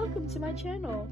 welcome to my channel,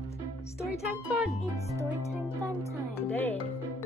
Storytime Fun. It's storytime fun time. Today,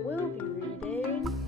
we'll be reading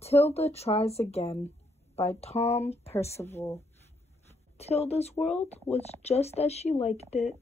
Tilda Tries Again by Tom Percival. Tilda's world was just as she liked it.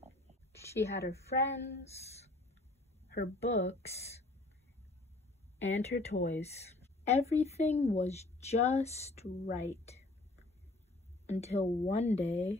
She had her friends, her books, and her toys. Everything was just right. Until one day,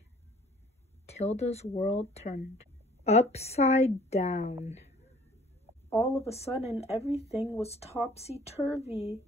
Tilda's world turned Upside down. All of a sudden, everything was topsy turvy,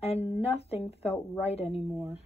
and nothing felt right anymore.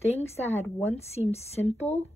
Things that had once seemed simple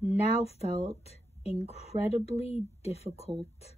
now felt incredibly difficult.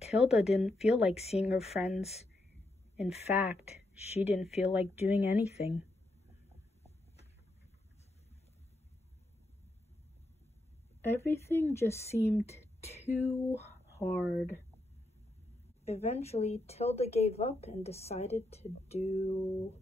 Tilda didn't feel like seeing her friends. In fact, she didn't feel like doing anything. Everything just seemed too hard. Eventually, Tilda gave up and decided to do.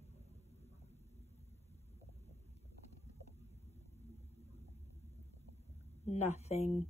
Nothing.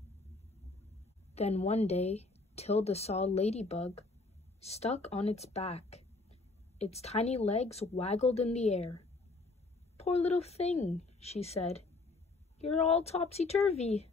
Then one day, Tilda saw a ladybug stuck on its back. Its tiny legs waggled in the air. Poor little thing, she said. You're all topsy turvy.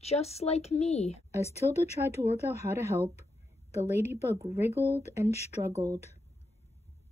Just like me. As Tilda tried to work out how to help, the ladybug wriggled and struggled.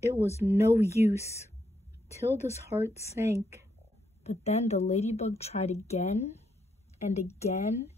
It was no use. Tilda's heart sank. But then the ladybug tried again and again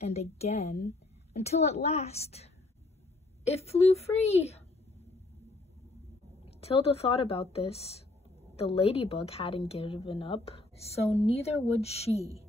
and again until at last it flew free. Tilda thought about this. The ladybug hadn't given up, so neither would she.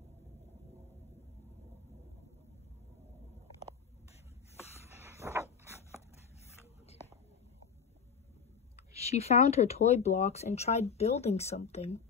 She found her toy blocks and tried building something.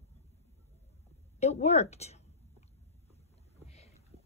It worked.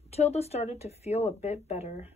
Tilda started to feel a bit better.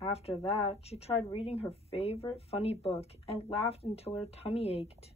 After that, she tried reading her favorite funny book and laughed until her tummy ached.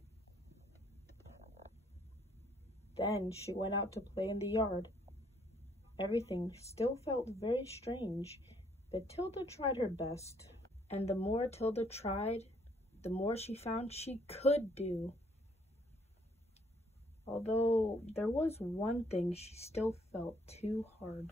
Then she went out to play in the yard. Everything still felt very strange, but Tilda tried her best. And the more Tilda tried, the more she found she could do. Although there was one thing she still felt too hard.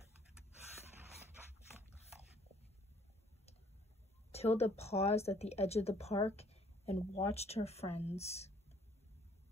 Tilda paused at the edge of the park and watched her friends.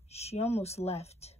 She almost left.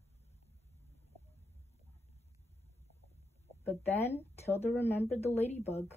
But then Tilda remembered the ladybug.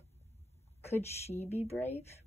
Could she be brave?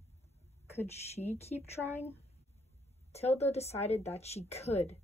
Could she keep trying? Tilda decided that she could,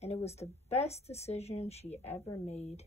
and it was the best decision she ever made.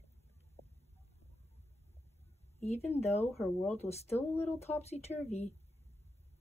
Even though her world was still a little topsy turvy,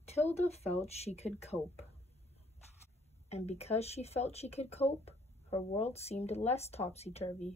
Tilda felt she could cope. And because she felt she could cope, her world seemed less topsy turvy.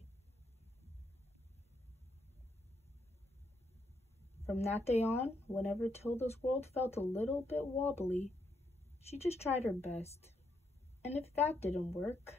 From that day on, whenever Tilda's world felt a little bit wobbly, she just tried her best. And if that didn't work,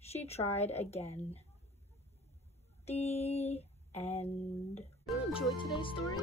she tried again. The end. If you enjoyed today's story,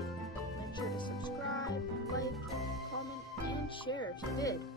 share if did.